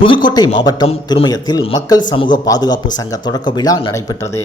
புதுக்கோட்டை மாவட்டம் திருமயத்தில் மக்கள் சமூக பாதுகாப்பு சங்க தொடக்க விழா நடைபெற்றது.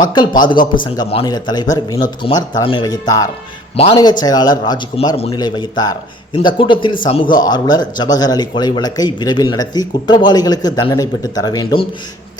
மக்கள் பாதுகாப்பு சங்க மாநில தலைவர் வினோத்குமார் தலைமை வகித்தார். மாநில செயலாளர் ராஜ்குமார் முன்னிலை வகித்தார். இந்த கூட்டத்தில் சமூக ஆர்வலர் ஜபகர் அலி கொலை வழக்கை விரைவில் நடத்தி குற்றவாளிகளுக்கு தண்டனை பெற்று தர வேண்டும்.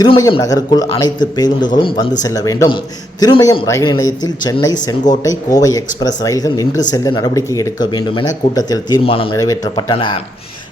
திருமயம் நகருக்குள் அனைத்து பேருந்துகளும் வந்து செல்ல வேண்டும். திருமயம் ரயில் நிலையத்தில் சென்னை செங்கோட்டை கோவை எக்ஸ்பிரஸ் ரயில்கள் நின்று செல்ல நடவடிக்கை எடுக்க வேண்டும் என கூட்டத்தில் தீர்மானம் நிறைவேற்றப்பட்டன.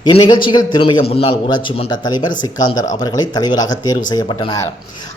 இந்நிகழ்ச்சியில் திருமைய முன்னாள் ஊராட்சி மன்ற தலைவர் சிக்காந்தர் அவர்களை தலைவராக தேர்வு செய்யப்பட்டனர்.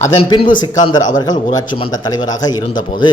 அதன் பின்பு சிக்காந்தர் அவர்கள் ஊராட்சி மன்ற தலைவராக இருந்தபோது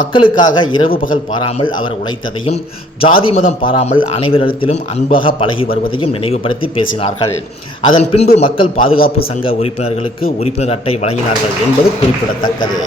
மக்களுக்காக இரவு பகல் பாராமல் அவர் உழைத்ததையும் ஜாதி மதம் பாராமல் அனைவரிடத்திலும் அன்பாக பழகி வருவதையும் நினைவுபடுத்தி பேசினார்கள். அதன் பின்பு மக்கள் பாதுகாப்பு சங்க உறுப்பினர்களுக்கு உறுப்பினர் அட்டை வழங்கினார்கள் என்பது குறிப்பிடத்தக்கது.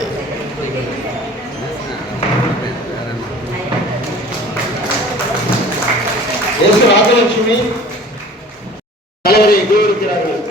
ராஜலட்சுமி. தலைவரை கௌரவிக்கிறார்கள்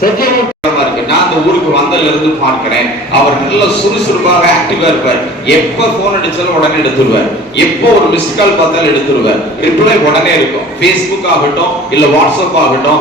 சத்தியமூர்த்தி அந்த ஊருக்கு வந்ததுல இருந்து பார்க்கிறேன். அவர் நல்ல சுறுசுறுப்பாக ஆக்டிவா இருப்பார். எப்ப போன் அடிச்சாலும் உடனே எடுத்துருவார். எப்போ ஒரு மிஸ்ட் கால் பார்த்தாலும் எடுத்துருவார். ரிப்ளை உடனே இருக்கும். ஃபேஸ்புக் ஆகட்டும் இல்ல வாட்ஸ்அப் ஆகட்டும்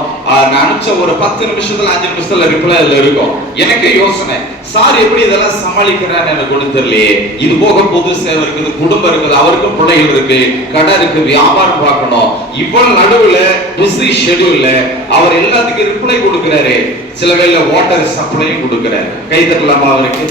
நான் அனுப்பிச்ச ஒரு பத்து நிமிஷத்துல அஞ்சு நிமிஷத்துல ரிப்ளை அதுல இருக்கும். எனக்கு யோசனை. சார் எப்படி இதெல்லாம் சமாளிக்கிறான்னு எனக்கு ஒண்ணு தெரியலையே. இது போக பொது சேவை இருக்குது குடும்பம் இருக்குது அவருக்கும் பிள்ளைகள் இருக்கு கடை இருக்கு வியாபாரம் பார்க்கணும். இவ்வளவு நடுவுல பிஸி ஷெட்யூல்ல அவர் எல்லாத்துக்கும் ரிப்ளை கொடுக்கிறாரு. சில வேல வாட்டர் சப்ளையும் கொடுக்கிறாரு. கை தட்டலாமா அவருக்கு?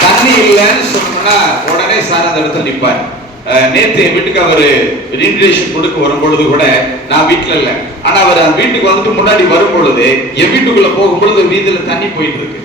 தண்ணி இல்லைன்னு சொன்னோம்னா உடனே சார் அந்த இடத்துல நிப்பார். அஹ் நேத்து என் வீட்டுக்கு அவரு இன்விடேஷன் கொடுக்க வரும் பொழுது கூட நான் வீட்டுல இல்ல. ஆனா அவர் அந்த வீட்டுக்கு வந்துட்டு முன்னாடி வரும்பொழுது என் வீட்டுக்குள்ள போகும்பொழுது வீதியில தண்ணி போயிட்டு இருக்கு.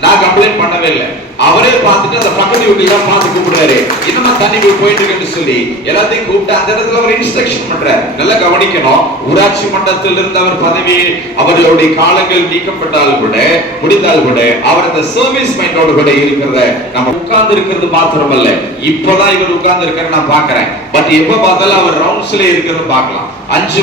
நான் கம்ப்ளைண்ட் பண்ணவே இல்லை. அவரே பார்த்துட்டு அந்த பக்கத்து வீட்டுலாம் பார்த்து கூப்பிடுறாரு. என்னமா தண்ணி போய் போயிட்டு இருக்குன்னு சொல்லி எல்லாத்தையும் கூப்பிட்டு அந்த இடத்துல அவர் இன்ஸ்ட்ரக்ஷன் பண்றாரு. நல்லா கவனிக்கணும். ஊராட்சி மன்றத்தில் இருந்து அவர் பதவி அவர்களுடைய காலங்கள் நீக்கப்பட்டால் கூட முடிந்தால் கூட அவர் அந்த சர்வீஸ் மைண்டோடு கூட இருக்கிறத நம்ம உட்கார்ந்து இருக்கிறது மாத்திரமல்ல. இப்பதான் இவர் உட்கார்ந்து இருக்காரு நான் பாக்குறேன் பட் எப்ப பார்த்தாலும் அவர் ரவுண்ட்ஸ்ல இருக்கிறத பார்க்கலாம். அஞ்சு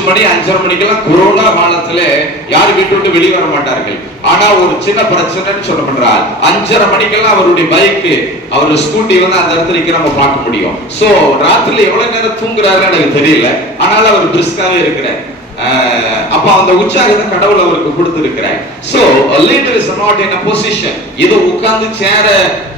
மணி அஞ்சரை மணிக்கெல்லாம் கொரோனா காலத்துல யார் வீட்டு விட்டு வெளியே வர மாட்டார்கள். ஆனா ஒரு சின்ன பிரச்சனைன்னு சொல்ல பண்றார். அஞ்சரை மணிக்கெல்லாம் அவருடைய பைக் அவரு ஸ்கூட்டி வந்து அந்த இடத்துல நம்ம பார்க்க முடியும். சோ ராத்திரில எவ்வளவு நேரம் தூங்குறாருன்னு எனக்கு தெரியல. ஆனாலும் அவர் பிரிஸ்காவே இருக்கிறார். அஹ் அப்ப அந்த உற்சாகத்தை கடவுள் அவருக்கு கொடுத்திருக்கிறார். So leader is not in position இது உட்கார்ந்து சேர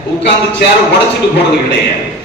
உட்கார்ந்து சேர உடைச்சிட்டு போறது கிடையாது.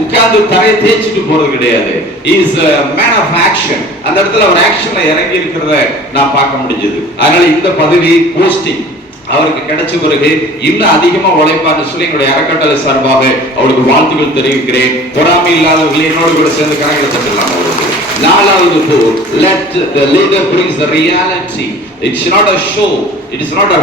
உட்கார்ந்து தரையை தேய்ச்சிட்டு போறது கிடையாது. இஸ் மேன் ஆஃப் ஆக்ஷன் அந்த இடத்துல அவர் ஆக்ஷன்ல இறங்கி இருக்கிறத நான் பார்க்க முடிஞ்சது. அதனால இந்த பதவி போஸ்டிங் அவருக்கு கிடைச்ச பிறகு இன்னும் அதிகமா உழைப்பான்னு சொல்லி என்னுடைய அறக்கட்டளை சார்பாக அவருக்கு வாழ்த்துக்கள் தெரிவிக்கிறேன். பொறாமை இல்லாதவர்களே என்னோடு கூட சேர்ந்து கணக்கில் தட்டலாம் அவருக்கு. நாலாவது போர் let the leader brings the reality it's not a show it is not a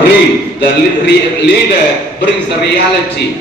real the le- re- leader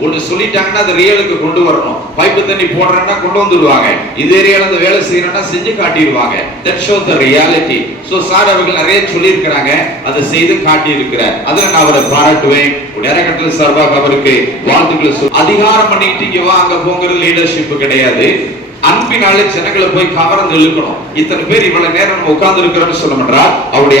ஒன்று சொல்லிட்டாங்கன்னா அது ரியலுக்கு கொண்டு வரணும். பைப்பு தண்ணி போடுறேன்னா கொண்டு வந்துடுவாங்க. இது ஏரியால அந்த வேலை செய்யறேன்னா செஞ்சு காட்டிடுவாங்க. That show the reality so sir அவர்கள் நிறைய சொல்லியிருக்கிறாங்க. அதை செய்து காட்டியிருக்கிறார். அதில் நான் அவரை பாராட்டுவேன். நேரக்கட்டளை சார்பாக அவருக்கு வாழ்த்துக்களை சொல் அதிகாரம் பண்ணிட்டு இங்க வா அங்க போங்கிற லீடர்ஷிப் கிடையாது. அன்பினாலே ஜனங்களை போய் கவர்ந்து இழுக்கணும். இத்தனை பேர் இவ்வளவு நேரம் நம்ம உட்கார்ந்து இருக்கிறோம்னு சொல்ல மாட்டார் அவருடைய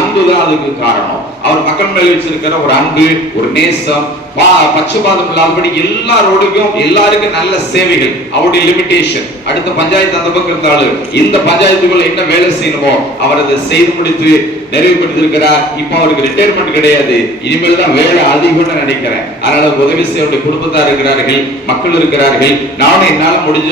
அன்பு தான் அதுக்கு காரணம். அவர் மக்கள் மேலே வச்சிருக்கிற ஒரு அன்பு ஒரு நேசம் பா- பட்சபாதம் இல்லாதபடி எல்லாரோடையும் எல்லாருக்கும் நல்ல சேவைகள் அவருடைய லிமிடேஷன் அடுத்த பஞ்சாயத்து அந்த பக்கம் இருந்தாலும் இந்த பஞ்சாயத்துக்குள்ள என்ன வேலை செய்யணுமோ அவர் அதை செய்து முடித்து நிறைவுபடுத்திருக்கிறார் இப்ப அவருக்கு ரிட்டையர்மெண்ட் கிடையாது. இனிமேல் தான் வேலை அதிகம்னு நினைக்கிறேன். அதனால உதவி செய்ய குடும்பத்தார் இருக்கிறார்கள் மக்கள் இருக்கிறார்கள். நானும் என்னால முடிஞ்ச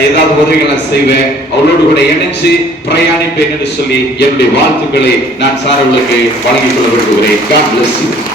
ஏதாவது உதவிகள் நான் செய்வேன். அவரோடு கூட இணைச்சு பிரயாணிப்பேன் என்று சொல்லி என்னுடைய வாழ்த்துக்களை நான் சாரவர்களுக்கு வழங்கிக் கொள்ள God bless you.